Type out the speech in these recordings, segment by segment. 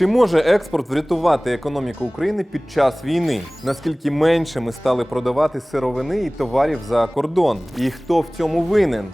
Чи може експорт врятувати економіку України під час війни? Наскільки менше ми стали продавати сировини і товарів за кордон? І хто в цьому винен?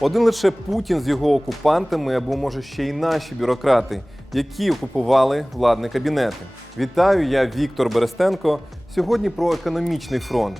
Один лише Путін з його окупантами, або може ще й наші бюрократи, які окупували владні кабінети. Вітаю, я Віктор Берестенко. Сьогодні про економічний фронт.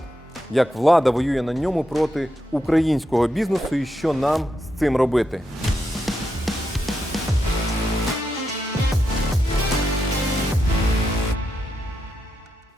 Як влада воює на ньому проти українського бізнесу і що нам з цим робити?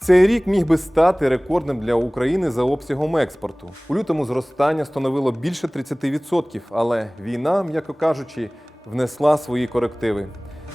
Цей рік міг би стати рекордним для України за обсягом експорту. У лютому зростання становило більше 30%, але війна, м'яко кажучи, внесла свої корективи.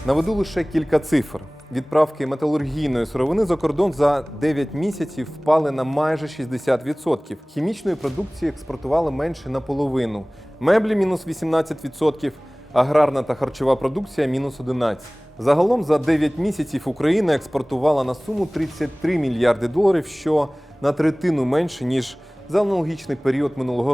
Наведу лише кілька цифр. Відправки металургійної сировини за кордон за 9 місяців впали на майже 60%. Хімічної продукції експортували менше наполовину. Меблі мінус 18%, аграрна та харчова продукція мінус 11%. Загалом за 9 місяців Україна експортувала на суму 33 мільярди доларів, що на третину менше ніж за аналогічний період минулого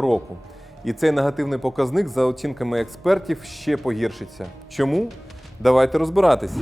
року. І цей негативний показник, за оцінками експертів, ще погіршиться. Чому? Давайте розбиратись.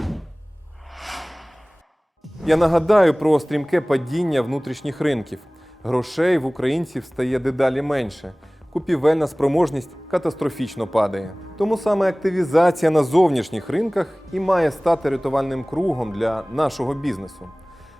Я нагадаю про стрімке падіння внутрішніх ринків. Грошей в українців стає дедалі менше. Купівельна спроможність катастрофічно падає. Тому саме активізація на зовнішніх ринках і має стати рятувальним кругом для нашого бізнесу.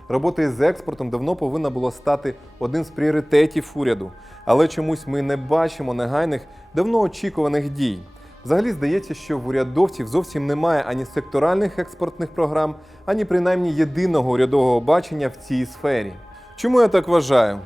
Робота з експортом давно повинна була стати один з пріоритетів уряду, але чомусь ми не бачимо негайних, давно очікуваних дій. Взагалі здається, що в урядовців зовсім немає ані секторальних експортних програм, ані принаймні єдиного урядового бачення в цій сфері. Чому я так вважаю?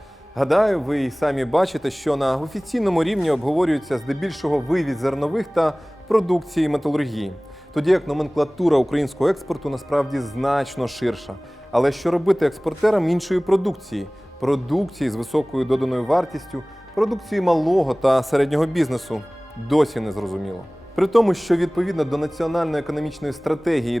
Гадаю, ви і самі бачите, що на офіційному рівні обговорюється здебільшого вивіз зернових та продукції металургії, тоді як номенклатура українського експорту насправді значно ширша. Але що робити експортерам іншої продукції? Продукції з високою доданою вартістю, продукції малого та середнього бізнесу досі не зрозуміло. При тому, що відповідно до національної економічної стратегії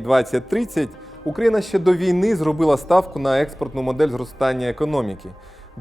2030 Україна ще до війни зробила ставку на експортну модель зростання економіки.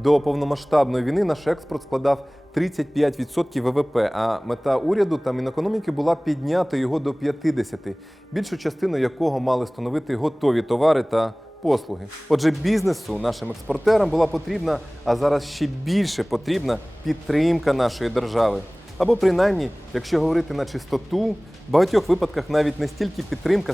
До повномасштабної війни наш експорт складав 35% ВВП, а мета уряду та Мінекономіки була підняти його до 50%, більшу частину якого мали становити готові товари та послуги. Отже, бізнесу, нашим експортерам була потрібна, а зараз ще більше потрібна підтримка нашої держави. Або принаймні, якщо говорити на чистоту, в багатьох випадках навіть не стільки підтримка,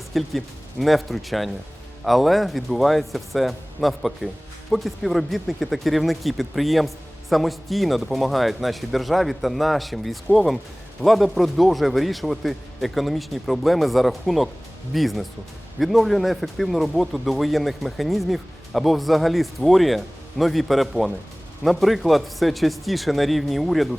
скільки невтручання. Але відбувається все навпаки. Поки співробітники та керівники підприємств самостійно допомагають нашій державі та нашим військовим, влада продовжує вирішувати економічні проблеми за рахунок бізнесу, відновлює неефективну роботу довоєнних механізмів або взагалі створює нові перепони. Наприклад, все частіше на рівні уряду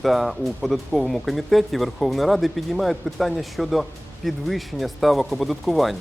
та у податковому комітеті Верховної Ради підіймають питання щодо підвищення ставок оподаткування,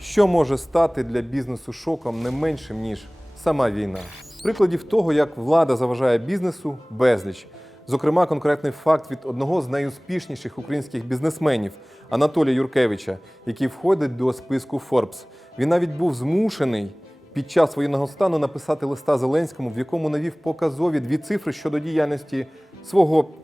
що може стати для бізнесу шоком не меншим ніж сама війна. Прикладів того, як влада заважає бізнесу, безліч. Зокрема, конкретний факт від одного з найуспішніших українських бізнесменів Анатолія Юркевича, який входить до списку Forbes. Він навіть був змушений під час воєнного стану написати листа Зеленському, в якому навів показові дві цифри щодо діяльності свого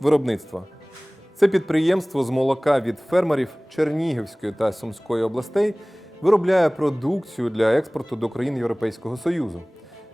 виробництва. Це підприємство з молока від фермерів Чернігівської та Сумської областей виробляє продукцію для експорту до країн Європейського Союзу.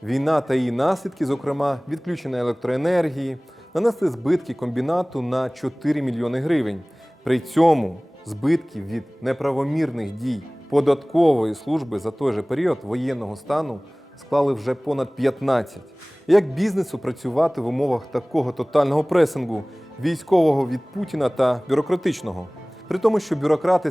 Війна та її наслідки, зокрема відключення електроенергії, нанесли збитки комбінату на 4 мільйони гривень. При цьому збитки від неправомірних дій податкової служби за той же період воєнного стану склали вже понад 15. Як бізнесу працювати в умовах такого тотального пресингу, військового від Путіна та бюрократичного? При тому, що бюрократи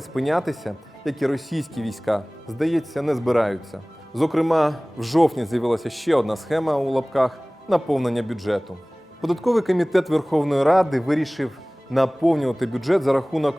спинятися, як і російські війська, здається, не збираються. Зокрема, в жовтні з'явилася ще одна схема у лапках наповнення бюджету. Податковий комітет Верховної Ради вирішив наповнювати бюджет за рахунок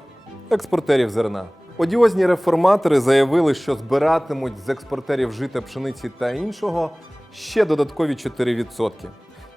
експортерів зерна. Одіозні реформатори заявили, що збиратимуть з експортерів жита пшениці та іншого ще додаткові 4%.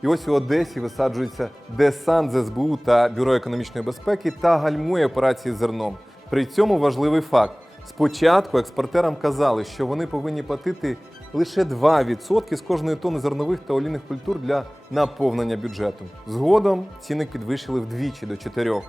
І ось у Одесі висаджується десант з СБУ та Бюро економічної безпеки та гальмує операції з зерном. При цьому важливий факт: спочатку експортерам казали, що вони повинні платити лише 2% з кожної тонни зернових та олійних культур для наповнення бюджету. Згодом ціни підвищили вдвічі до 4%.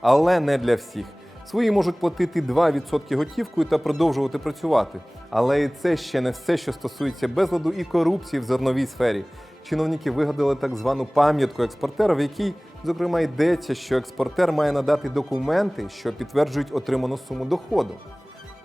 Але не для всіх. Свої можуть платити 2% готівкою та продовжувати працювати. Але і це ще не все, що стосується безладу і корупції в зерновій сфері. Чиновники вигадали так звану пам'ятку експортера, в якій, зокрема, йдеться, що експортер має надати документи, що підтверджують отриману суму доходу.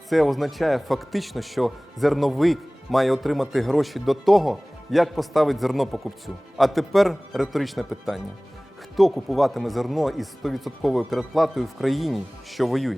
Це означає фактично, що зерновик має отримати гроші до того, як поставить зерно покупцю. А тепер риторичне питання: хто купуватиме зерно із 100% передплатою в країні, що воює?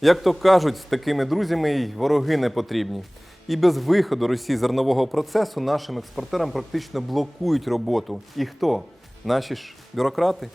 Як то кажуть, з такими друзями й вороги не потрібні. І без виходу Росії зернового процесу нашим експортерам практично блокують роботу. І хто? Наші ж бюрократи.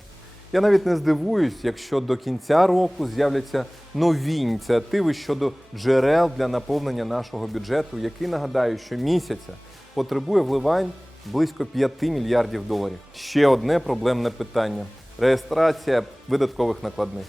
Я навіть не здивуюсь, якщо до кінця року з'являться нові ініціативи щодо джерел для наповнення нашого бюджету, який нагадаю, що місяця потребує вливань близько 5 мільярдів доларів. Ще одне проблемне питання реєстрація видаткових накладних.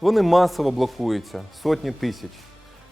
Вони масово блокуються сотні тисяч.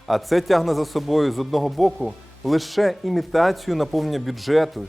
А це тягне за собою з одного боку лише імітацію наповнення бюджету,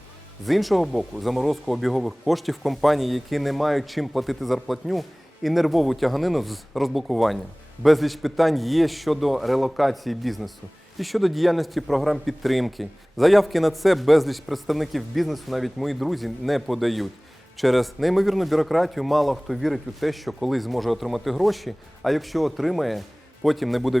з іншого боку, заморозку обігових коштів компаній, які не мають чим платити зарплатню, і нервову тяганину з розблокуванням. Безліч питань є щодо релокації бізнесу і щодо діяльності програм підтримки. Заявки на це безліч представників бізнесу, навіть мої друзі, не подають. Через неймовірну бюрократію мало хто вірить у те, що колись зможе отримати гроші, а якщо отримає, потім не буде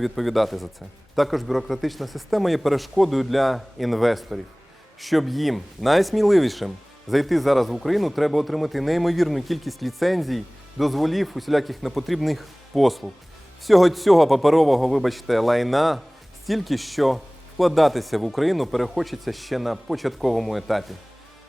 відповідати за це. Також бюрократична система є перешкодою для інвесторів. Щоб їм найсміливішим зайти зараз в Україну, треба отримати неймовірну кількість ліцензій, дозволів, усіляких непотрібних послуг. Всього цього паперового, вибачте, лайна стільки, що вкладатися в Україну перехочеться ще на початковому етапі.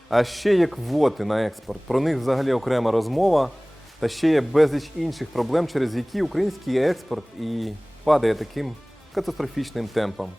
А ще є квоти на експорт. Про них взагалі окрема розмова. Та ще є безліч інших проблем, через які український експорт і падає таким катастрофічним темпом.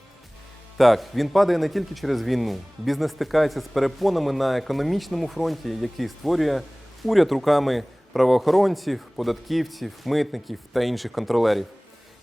Так, він падає не тільки через війну. Бізнес стикається з перепонами на економічному фронті, який створює уряд руками правоохоронців, податківців, митників та інших контролерів.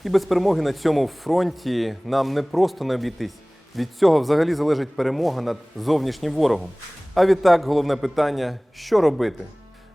І без перемоги на цьому фронті нам не просто не обійтись. Від цього взагалі залежить перемога над зовнішнім ворогом. А відтак, головне питання: що робити?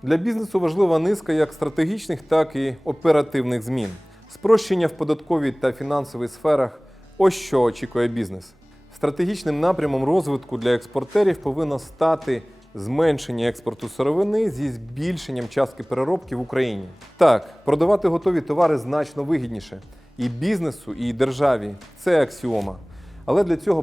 Для бізнесу важлива низка як стратегічних, так і оперативних змін. Спрощення в податковій та фінансовій сферах ось що очікує бізнес. Стратегічним напрямом розвитку для експортерів повинно стати зменшення експорту сировини зі збільшенням частки переробки в Україні. Так, продавати готові товари значно вигідніше і бізнесу, і державі це аксіома. Але для цього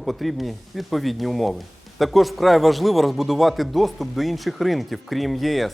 потрібні відповідні умови. Також вкрай важливо розбудувати доступ до інших ринків, крім ЄС,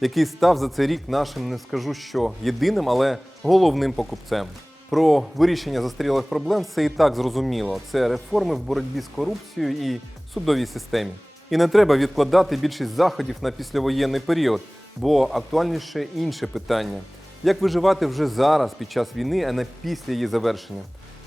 який став за цей рік нашим, не скажу що єдиним, але головним покупцем. Про вирішення застарілих проблем це і так зрозуміло. Це реформи в боротьбі з корупцією і судовій системі. І не треба відкладати більшість заходів на післявоєнний період, бо актуальніше інше питання: як виживати вже зараз під час війни, а не після її завершення.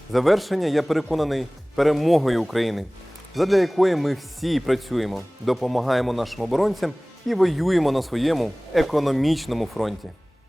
Завершення, я переконаний, перемогою України, задля якої ми всі працюємо, допомагаємо нашим оборонцям і воюємо на своєму економічному фронті.